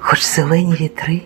хоч зелені вітри,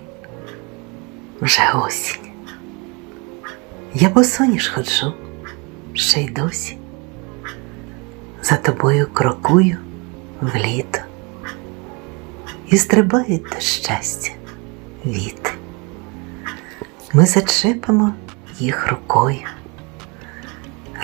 вже осінь. Я босоніж ходжу, ще й досі. За тобою крокую в літо. І стрибають до щастя віти. Ми зачепимо їх рукою,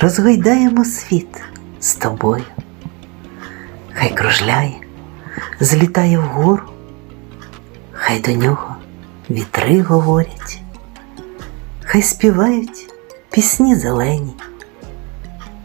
розгойдаємо світ з тобою. Хай кружляє, злітає вгору, хай до нього вітри говорять, хай співають пісні зелені,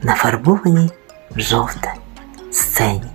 нафарбованій в жовте сцені,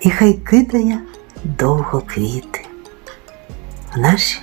і хай кидає довго квіти в наші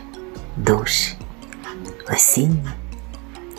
душі осіннє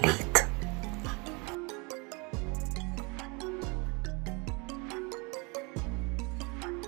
літо.